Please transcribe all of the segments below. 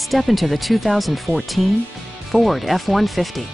Step into the 2014 Ford F-150.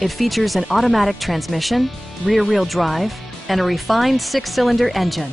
It features an automatic transmission, rear-wheel drive, and a refined six-cylinder engine.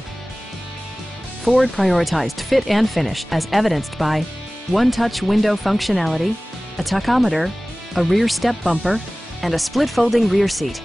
Ford prioritized fit and finish as evidenced by one-touch window functionality, a tachometer, a rear step bumper, and a split folding rear seat.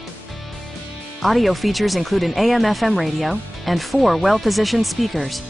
Audio features include an AM-FM radio and four well-positioned speakers.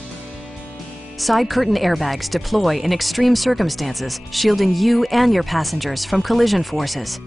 Side curtain airbags deploy in extreme circumstances, shielding you and your passengers from collision forces.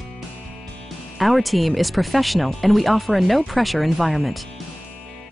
Our team is professional and we offer a no-pressure environment.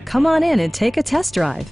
Come on in and take a test drive.